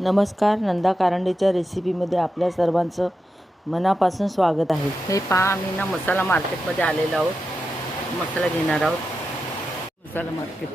नमस्कार नंदा कारंडेच्या रेसिपीमध्ये आपल्या सर्वांचं मनापासून स्वागत आहे. हे पहा आम्ही ना मसाला मार्केटमध्ये आलेलो आहोत. मसाला घेणार आहोत. मसाला मार्केट.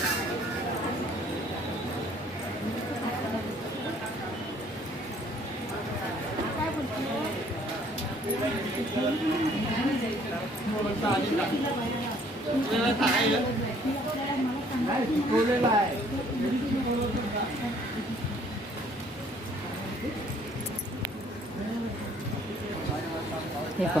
हे पहा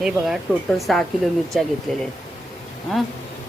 हे बघा टोटल सहा किलो मिरच्या घेतलेल्या आहेत. हां?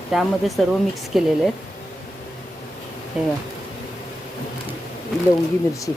त्यामध्ये सर्व मिक्स केलेले आहेत. हे बघा. लवंगी मिरची.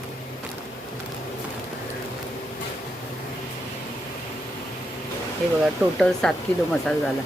हे बघा टोटल सात किलो मसाला झाला.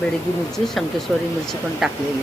बेडगी मिरची शंकेश्वरी मिरची पण टाकलेली.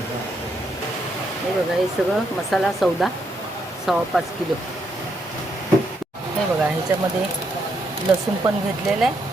हे बघा हे सगळं मसाला सौदा. सव्वा पाच किलो. हे बघा ह्याच्यामध्ये लसूण पण घेतलेलं आहे.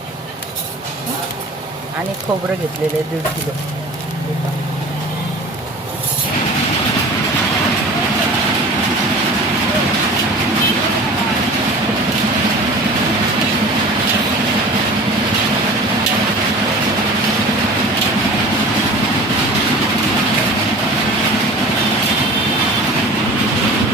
आणि खोबरं घेतलेलं आहे दीड किलो.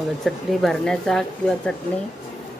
बघा चटणी भरण्याचा किंवा चटणी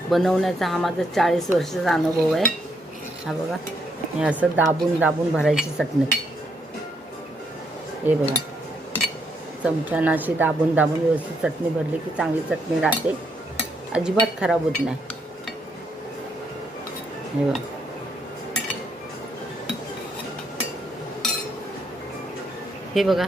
बनवण्याचा हा माझा चाळीस वर्षाचा अनुभव आहे. हा बघा हे असं दाबून दाबून भरायची चटणी. हे बघा चमच्यानं अशी दाबून दाबून व्यवस्थित चटणी भरली की चांगली चटणी राहते. अजिबात खराब होत नाही. हे बघा. हे बघा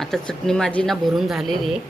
आता चटणी माझी ना भरून झालेली आहे.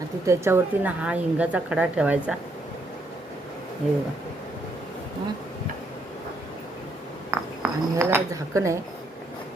आता त्याच्यावरती ना हा हिंगाचा खडा ठेवायचा. हे बघा. आणि ह्याला झाकण आहे.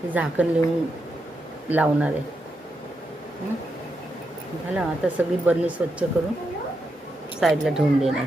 ते झाकण लिहून लावणार आहे. झालं आता सगळी बरणी स्वच्छ करून साईडला ठेवून देणार.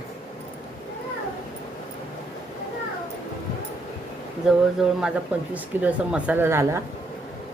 जवळजवळ माझा पंचवीस किलो असा मसाला झाला.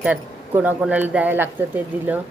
त्यात कोणाकोणाला द्यायला लागतं ते दिलं.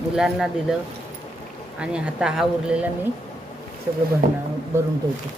मुलांना दिलं. आणि आता हा उरलेला मी सगळं भरणं भरून ठेवते.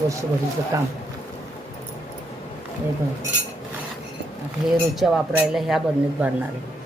वर्षभरीचं काम. हे बघ. आता हे रोजच्या वापरायला ह्या बरणीत भरणार आहे.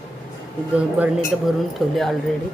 बरणी तर भरून ठेवली ऑलरेडी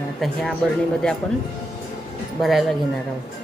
आता ह्या बरणीमध्ये आपण भरायला घेणार आहोत.